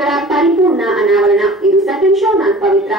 ಚಟುವಟಿಕೆಗಳ ಪರಿಪೂರ್ಣ ಅನಾವರಣ. ಇದು ಸೆಕೆಂಡ್ ಶೋ ನಾನ್ ಪವಿತ್ರ.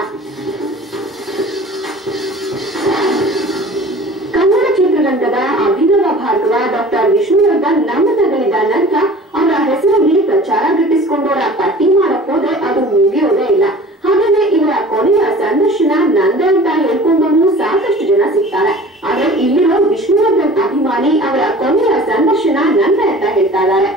ಕನ್ನಡ ಚಿತ್ರರಂಗದ ಅಭಿನವ ಭಾರ್ಗವ ಡಾಕ್ಟರ್ ವಿಷ್ಣುವರ್ಧನ್ ತಗಲಿದ ನಂತರ ಅವರ ಹೆಸರಲ್ಲಿ ಪ್ರಚಾರ ಗಿಟ್ಟಿಸಿಕೊಂಡವರ ಪಟ್ಟಿ ಮಾಡಕ್ ಹೋದ್ರೆ ಅದು ಮುಗಿಯೋದೇ ಇಲ್ಲ. ಹಾಗಾದ್ರೆ ಇವರ ಕೊನೆಯ ಸಂದರ್ಶನ ನಂದ ಅಂತ ಹೇಳ್ಕೊಂಡವರು ಸಾಕಷ್ಟು ಜನ ಸಿಗ್ತಾರೆ. ಆದ್ರೆ ಇಲ್ಲಿರೋ ವಿಷ್ಣುವರ್ಧನ್ ಅಭಿಮಾನಿ ಅವರ ಕೊನೆಯ ಸಂದರ್ಶನ ನಂದ ಅಂತ ಹೇಳ್ತಾ ಇದ್ದಾರೆ.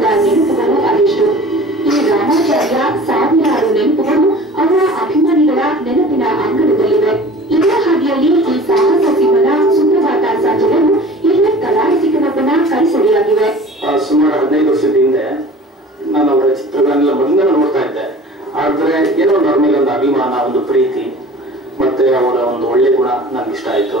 ಒಂದು ಒಳ್ಳೆ ಗುಣ ನನ್ಗೆ ಇಷ್ಟ ಆಯ್ತು.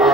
ಆ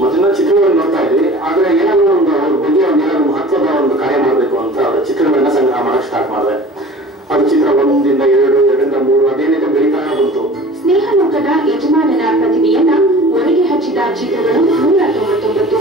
ಮೊದಲ ಚಿತ್ರಗಳನ್ನು ನೋಡ್ತಾ ಇದ್ವಿ. ಆದ್ರೆ ಏನಾದ್ರು ಒಂದು ಅವ್ರ ಬಗ್ಗೆ ಒಂದು ಮಹತ್ವದ ಒಂದು ಕಾರ್ಯ ಮಾಡಬೇಕು ಅಂತ ಅವರ ಚಿತ್ರಗಳನ್ನ ಸಂಗ್ರಹ ಮಾಡಕ್ ಸ್ಟಾರ್ಟ್ ಮಾಡಿದೆ. ಅದು ಚಿತ್ರ ಒಂದಿಂದ ಎರಡು, ಎರಡರಿಂದ ಮೂರು, ಅದೇನಿದೆ ಬೆಳೀತಾ ಬಂತು. ಸ್ನೇಹಲೋಕದ ಯಜಮಾನನ ಪ್ರತಿಭೆಯನ್ನ ಒಳಗೆ ಹಚ್ಚಿದ ಚಿತ್ರಗಳು ನೂರ ತೊಂಬತ್ತೊಂಬತ್ತು.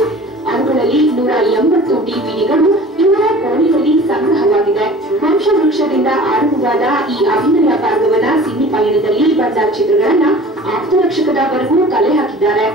ಅವುಗಳಲ್ಲಿ ನೂರ ಎಂಬತ್ತು ಡಿವಿಡಿಗಳು ಇವರ ಕೋಣೆಯಲ್ಲಿ ಸಂಗ್ರಹವಾಗಿದೆ. ವಂಶವೃಕ್ಷದಿಂದ ಆರಂಭವಾದ ಈ ಅಭಿನಯ ಭಾಗವನ ಸಿನಿ ಪಯಣದಲ್ಲಿ ಬಂದ ಚಿತ್ರಗಳನ್ನ ಆಪ್ತರಕ್ಷಕದವರೆಗೂ ಕಲೆ ಹಾಕಿದ್ದಾರೆ.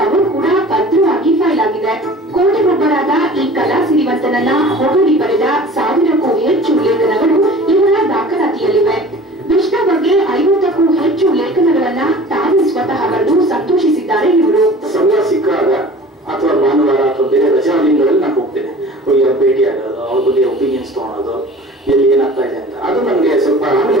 ತೊಗೊಳೋದು ಎಲ್ಲಿ ಏನಾಗ್ತಾ ಇದೆ ಅಂತ. ಅದು ನನಗೆ ಸ್ವಲ್ಪ ಆಮೇಲೆ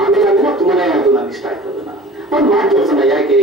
ಆಮೇಲೆ ಅಂದ್ರೆ ತುಂಬಾನೇ ಅದು ನನಗೆ ಇಷ್ಟ ಆಯ್ತು ಅದನ್ನ. ಒಂದು ಮಾಡಿ ತೋರ್ಸೋಣ ಯಾಕೆ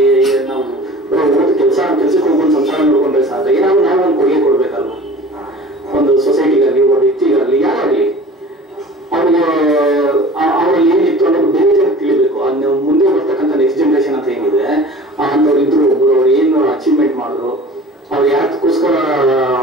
ನಾವು ಒಂದು ಕೆಲಸ ಕೆಲಸಕ್ಕೆ ಹೋಗ್ಕೊಂಡು ಸಂಸಾರ ನೋಡ್ಕೊಂಡ್ರೆ ಸಾಧ್ಯ? ಏನಾದ್ರು ನಾವು ಒಂದು ಕೊಡುಗೆ ಕೊಡ್ಬೇಕಲ್ವ? ಒಂದು ಸೊಸೈಟಿಗಾಗಲಿ ಒಬ್ಬ ವ್ಯಕ್ತಿಗಾಗಲಿ ಯಾರಾಗಲಿ. ಅವ್ರಿಗೆ ಅವ್ರಲ್ಲಿ ಏನಿತ್ತು ಅನ್ನೋದು ಬೇರೆ ಜನಕ್ಕೆ ತಿಳಿಬೇಕು. ಅದನ್ನ ಮುಂದೆ ಬರ್ತಕ್ಕಂಥ ನೆಕ್ಸ್ಟ್ ಜನರೇಷನ್ ಅಂತ ಏನಿದೆ ಆ ಅಂಥವ್ರು ಇದ್ರು, ಒಬ್ರು ಅವ್ರು ಏನು ಅಚೀವ್ಮೆಂಟ್ ಮಾಡಿದ್ರು, ಅವ್ರು ಯಾತಕ್ಕೋಸ್ಕರ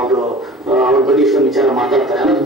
ಅವರು ಅವ್ರ ಬಗ್ಗೆ ಇಷ್ಟೊಂದು ವಿಚಾರ ಮಾತಾಡ್ತಾರೆ ಅನ್ನೋದು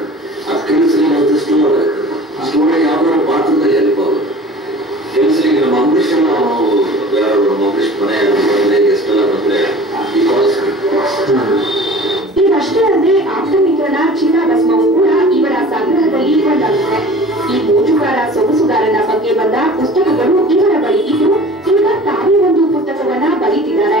ಸೊಗಸುಗಾರನ ಬಗ್ಗೆ ಬಂದ ಪುಸ್ತಕಗಳು ಇವರ ಬಳಿ ಇದ್ದು, ಈಗ ತಾವೇ ಒಂದು ಪುಸ್ತಕವನ್ನ ಬರೀತಿದ್ದಾರೆ.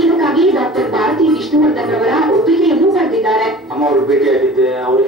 ಇದಕ್ಕಾಗಿ ಡಾಕ್ಟರ್ ಭಾರತಿ ವಿಷ್ಣುವರ್ಧನ್ ಅವರ ಒಪ್ಪಿಗೆಯನ್ನು ಪಡೆದಿದ್ದಾರೆ ಅಮ್ಮ ಅವರು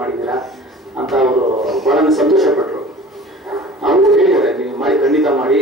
ಮಾಡಿದ್ದೀರಾ ಅಂತ ಅವರು ಬಹಳ ಸಂತೋಷಪಟ್ಟರು ಅವರು ಹೇಳಿದ್ದಾರೆ, ನೀವು ಮಾಡಿ, ಖಂಡಿತ ಮಾಡಿ,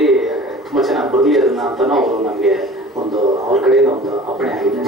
ತುಂಬಾ ಚೆನ್ನಾಗಿ ಬರಲಿ ಅದನ್ನ ಅಂತನೂ ಅವರು ನಮಗೆ ಒಂದು, ಅವ್ರ ಕಡೆಯಿಂದ ಒಂದು ಅಪ್ಪಣೆ ಆಗಿದೆ.